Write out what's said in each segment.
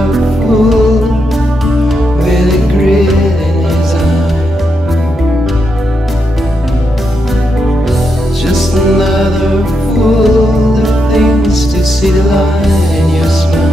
a fool with a in his eye. Just another fool thinks to see the light in your smile.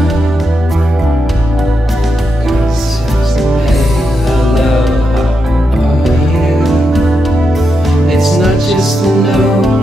It's not just a no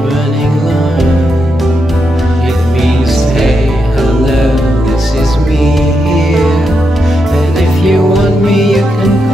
want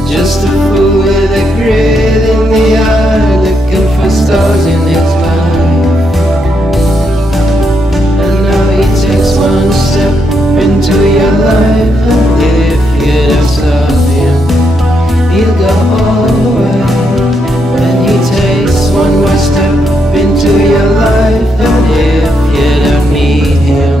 into your life, and if you don't need him,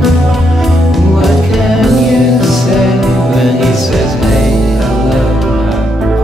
what can you say when he says, Hey, hello,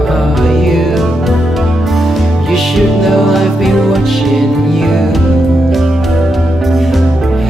how are you? You should know I've been watching you.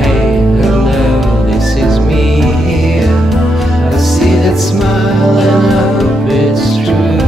Hey, hello, this is me here. I see that smile and I hope it's true.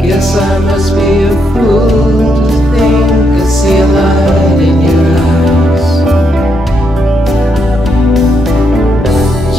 Guess I must be a fool I see a light in your eyes.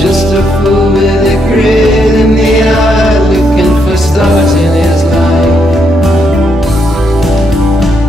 Just a fool with a grin in the eye, looking for stars in his life.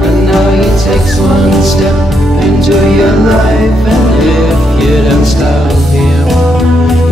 And now he takes one step into your life, and if you don't stop him,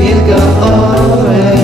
he'll go all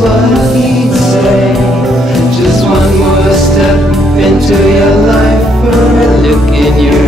what he'd say. Just one more step into your life for a look in your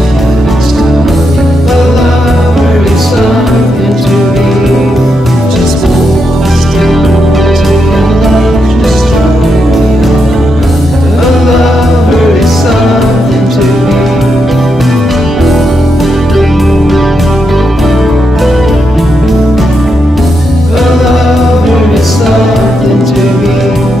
something to me.